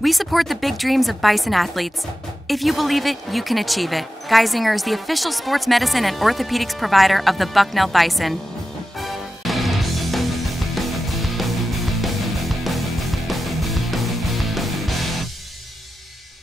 We support the big dreams of Bison athletes. If you believe it, you can achieve it. Geisinger is the official sports medicine and orthopedics provider of the Bucknell Bison.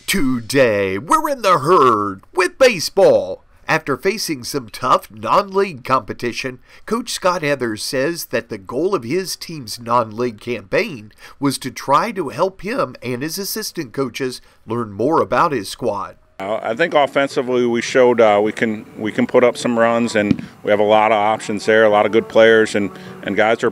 Today, we're in the herd with baseball. After facing some tough non league competition, Coach Scott Heathers says that the goal of his team's non league campaign was to try to help him and his assistant coaches learn more about his squad. Uh, I think offensively we showed uh, we can we can put up some runs and we have a lot of options there, a lot of good players and, and guys are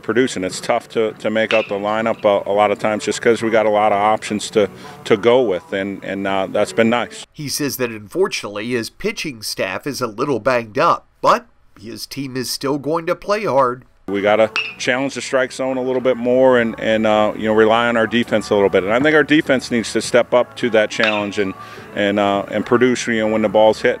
producing. It's tough to, to make out the lineup a, a lot of times just because we got a lot of options to, to go with and and uh, that's been nice. He says that unfortunately his pitching staff is a little banged up, but his team is still going to play hard. We got to challenge the strike zone a little bit more and, and uh, you know rely on our defense a little bit. And I think our defense needs to step up to that challenge and and uh, and produce you know when the ball's hit.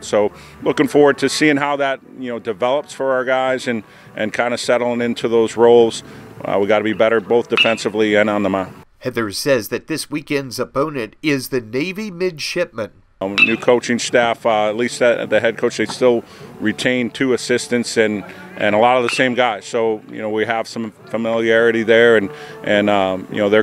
So looking forward to seeing how that you know develops for our guys and and kind of settling into those roles. Uh, we got to be better both defensively and on the mound. Heather says that this weekend's opponent is the Navy midshipmen. Um, new coaching staff, uh, at least the head coach, they still retain two assistants and, and a lot of the same guys. So you know we have some familiarity there, and and um, you know they're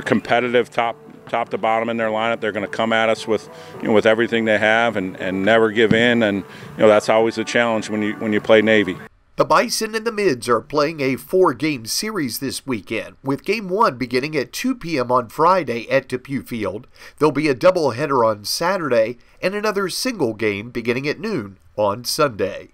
competitive top top to bottom in their lineup. They're going to come at us with you know with everything they have and, and never give in, and you know that's always a challenge when you when you play Navy. The Bison and the Mids are playing a four game series this weekend, with game one beginning at 2 p.m. on Friday at Depew Field. There'll be a doubleheader on Saturday and another single game beginning at noon on Sunday.